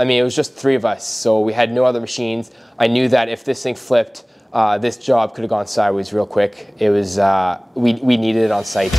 I mean, it was just three of us, so we had no other machines. I knew that if this thing flipped, uh, this job could have gone sideways real quick. It was, uh, we, we needed it on site.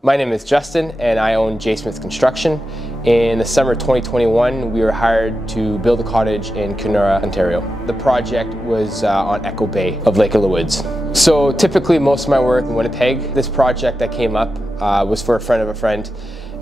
My name is Justin and I own J. Smith Construction. In the summer of 2021, we were hired to build a cottage in Kenora, Ontario. The project was uh, on Echo Bay of Lake of the Woods. So typically most of my work in Winnipeg, this project that came up uh, was for a friend of a friend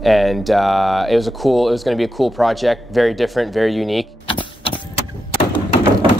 and uh, it was a cool, it was going to be a cool project, very different, very unique.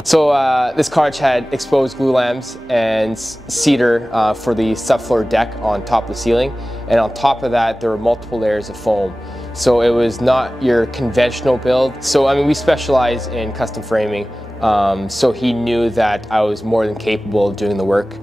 So uh, this cottage had exposed glulams and cedar uh, for the subfloor deck on top of the ceiling. And on top of that, there were multiple layers of foam. So it was not your conventional build. So I mean, we specialize in custom framing. Um, so he knew that I was more than capable of doing the work.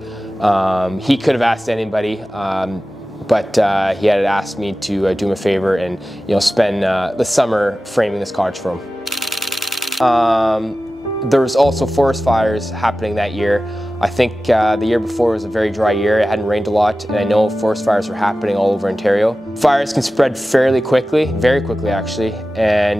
Um, he could have asked anybody, um, but uh, he had asked me to uh, do him a favor and you know spend uh, the summer framing this cottage for him. Um, there was also forest fires happening that year. I think uh, the year before was a very dry year. It hadn't rained a lot, and I know forest fires were happening all over Ontario. Fires can spread fairly quickly, very quickly actually, and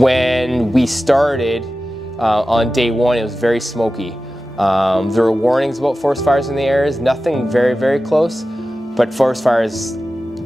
when we started uh, on day one, it was very smoky. Um, there were warnings about forest fires in the areas, nothing very, very close, but forest fires,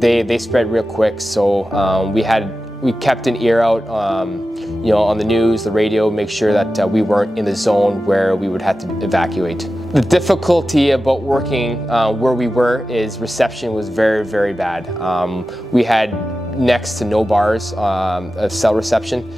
they, they spread real quick, so um, we had we kept an ear out, um, you know, on the news, the radio, make sure that uh, we weren't in the zone where we would have to evacuate. The difficulty about working uh, where we were is reception was very, very bad. Um, we had next to no bars um, of cell reception,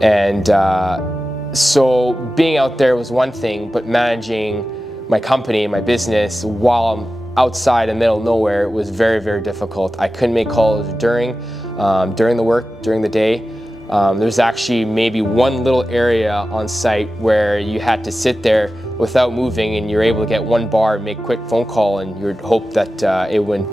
and uh, so being out there was one thing, but managing my company, my business, while I'm outside in the middle of nowhere was very, very difficult. I couldn't make calls during, um, during the work, during the day. Um, there's actually maybe one little area on site where you had to sit there without moving and you're able to get one bar, make a quick phone call and you'd hope that uh, it wouldn't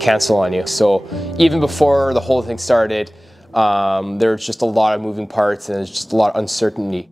cancel on you. So even before the whole thing started, um, just a lot of moving parts and there's just a lot of uncertainty.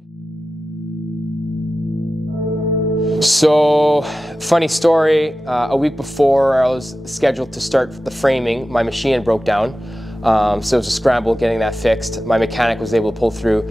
So, funny story, uh, a week before I was scheduled to start the framing, my machine broke down. Um, so it was a scramble getting that fixed. My mechanic was able to pull through.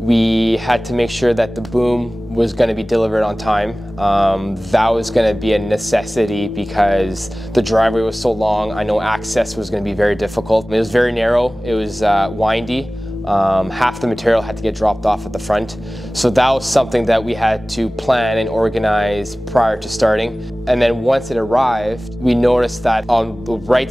We had to make sure that the boom was going to be delivered on time. Um, that was going to be a necessity because the driveway was so long. I know access was going to be very difficult. It was very narrow. It was uh, windy. Um, half the material had to get dropped off at the front. So that was something that we had to plan and organize prior to starting. And then once it arrived, we noticed that on the right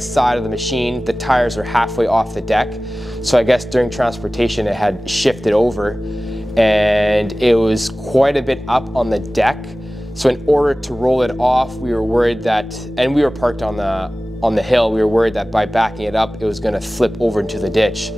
side of the machine, the tires are halfway off the deck. So I guess during transportation, it had shifted over and it was quite a bit up on the deck. So in order to roll it off, we were worried that, and we were parked on the, on the hill, we were worried that by backing it up, it was gonna flip over into the ditch.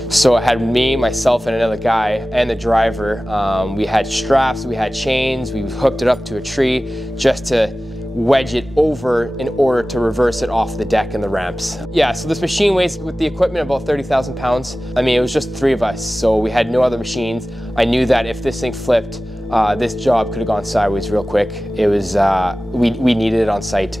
So I had me, myself, and another guy, and the driver. Um, we had straps, we had chains, we hooked it up to a tree just to wedge it over in order to reverse it off the deck and the ramps. Yeah, so this machine weighs with the equipment about 30,000 pounds. I mean, it was just three of us, so we had no other machines. I knew that if this thing flipped, uh, this job could have gone sideways real quick. It was, uh, we, we needed it on site.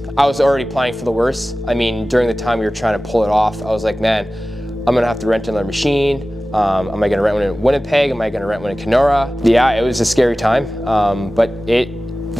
I was already planning for the worst. I mean, during the time we were trying to pull it off, I was like, man, I'm gonna have to rent another machine. Um, am I gonna rent one in Winnipeg? Am I gonna rent one in Kenora? Yeah, it was a scary time, um, but it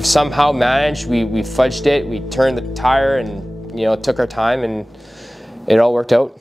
somehow managed. We, we fudged it, we turned the tire and you know took our time and it all worked out.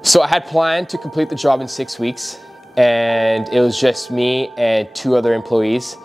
So I had planned to complete the job in six weeks and it was just me and two other employees.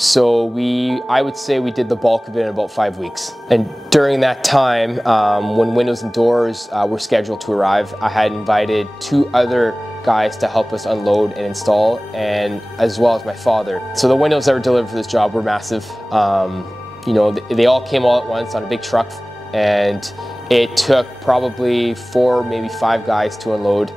So we, I would say we did the bulk of it in about five weeks. And during that time, um, when windows and doors uh, were scheduled to arrive, I had invited two other guys to help us unload and install, and as well as my father. So the windows that were delivered for this job were massive. Um, you know, they all came all at once on a big truck, and it took probably four, maybe five guys to unload.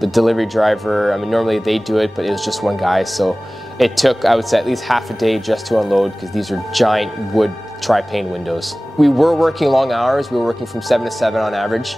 The delivery driver, I mean, normally they do it, but it was just one guy, so it took, I would say, at least half a day just to unload because these are giant wood tri-pane windows. We were working long hours. We were working from 7 to 7 on average.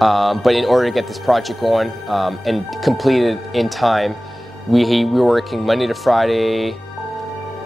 Um, but in order to get this project going um, and completed in time, we, we were working Monday to Friday,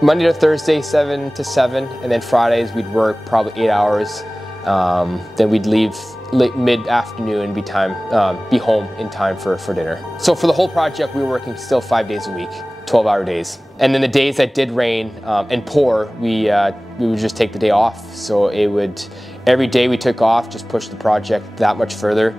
Monday to Thursday, 7 to 7, and then Fridays we'd work probably 8 hours. Um, then we'd leave mid-afternoon and be time, um, be home in time for, for dinner. So for the whole project, we were working still five days a week, 12 hour days. And then the days that did rain um, and pour, we, uh, we would just take the day off. So it would, every day we took off, just push the project that much further.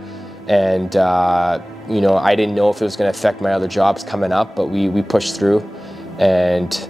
And uh, you know, I didn't know if it was gonna affect my other jobs coming up, but we, we pushed through and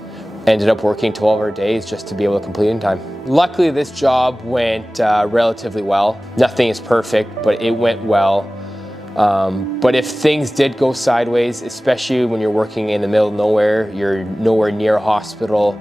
ended up working 12 hour days just to be able to complete in time. Luckily, this job went uh, relatively well. Nothing is perfect, but it went well. Um, but if things did go sideways, especially when you're working in the middle of nowhere, you're nowhere near a hospital,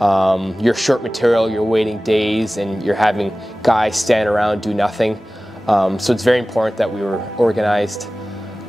um, you're short material, you're waiting days, and you're having guys stand around do nothing. Um, so it's very important that we were organized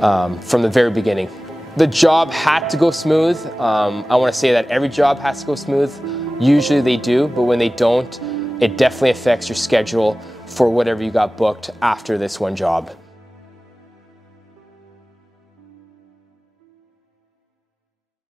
um, from the very beginning. The job had to go smooth. Um, I want to say that every job has to go smooth. Usually they do, but when they don't, it definitely affects your schedule for whatever you got booked after this one job.